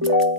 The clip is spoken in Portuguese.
Música